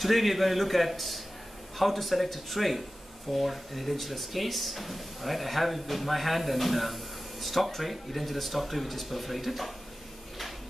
Today we are going to look at how to select a tray for an edentulous case. Alright, I have it with my hand and um, stock tray, edentulous stock tray which is perforated.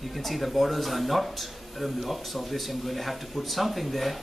You can see the borders are not rim locked, so obviously I'm going to have to put something there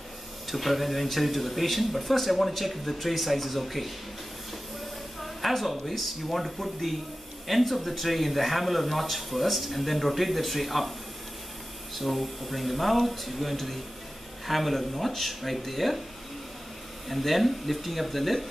to prevent an injury to the patient. But first I want to check if the tray size is okay. As always, you want to put the ends of the tray in the hamular notch first and then rotate the tray up. So opening the mouth, you go into the hamular notch right there. And then lifting up the lip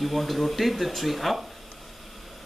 you want to rotate the tray up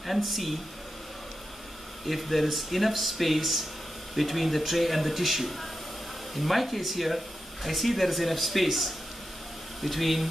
and see if there is enough space between the tray and the tissue. In my case here I see there is enough space between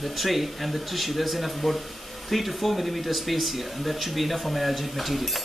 the tray and the tissue. There's enough about 3 to 4 millimeter space here and that should be enough for my alginate material.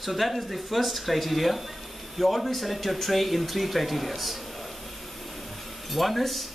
So that is the first criteria. You always select your tray in three criterias one is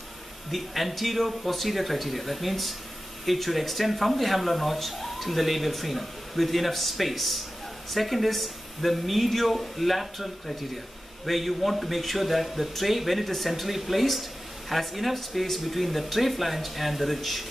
the anterior posterior criteria. That means it should extend from the hamular notch till the labial frenum with enough space. Second is the mediolateral criteria where you want to make sure that the tray when it is centrally placed has enough space between the tray flange and the ridge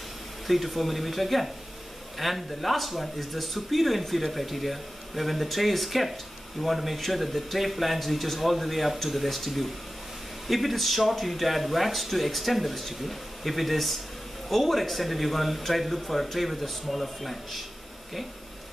3 to 4 millimeter again. And the last one is the superior inferior criteria where when the tray is kept you want to make sure that the tray flange reaches all the way up to the vestibule if it is short, you need to add wax to extend the vestibule. If it is overextended, you're going to try to look for a tray with a smaller flange. Okay.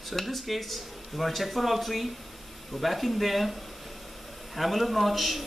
So in this case, you want to check for all three. Go back in there, hamular notch.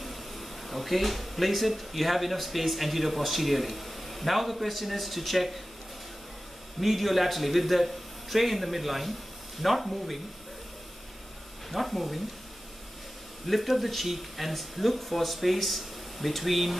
Okay, place it. You have enough space anterior posteriorly. Now the question is to check mediolaterally with the tray in the midline, not moving, not moving. Lift up the cheek and look for space between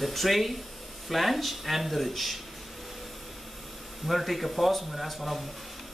the tray, flange and the ridge. I'm going to take a pause. I'm going to ask one of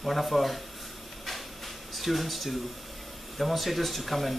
one of our students to demonstrators to come and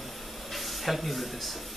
help me with this.